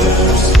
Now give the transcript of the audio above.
others.